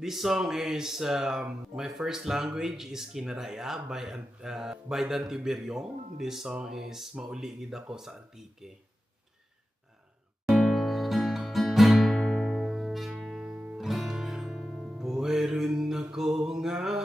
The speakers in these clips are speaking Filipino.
This song is um, my first language is Kinaraya by uh, by Dante Biryong. This song is Mauli gid ako sa Antique. Buhay rin ako nga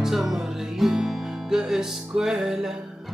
sa marayo ga eskwela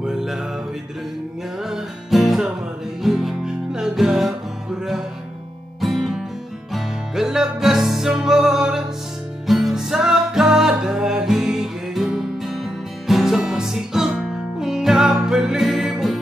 Malawid rin nga sa marayo nag-aubra Galagas ang oras sa kada higayo Sa pasiot nga palibot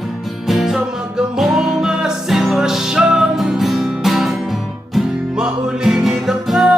Sa magamong mga sitwasyon Mauligid ako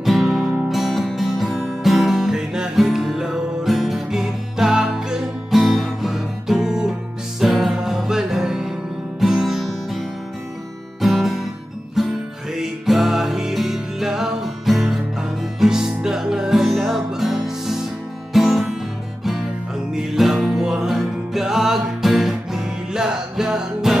la, la, la.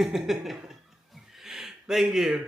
Thank you.